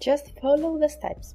Just follow the steps.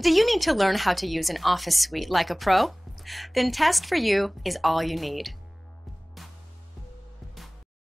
Do you need to learn how to use an office suite like a pro? Then TEST4U is all you need.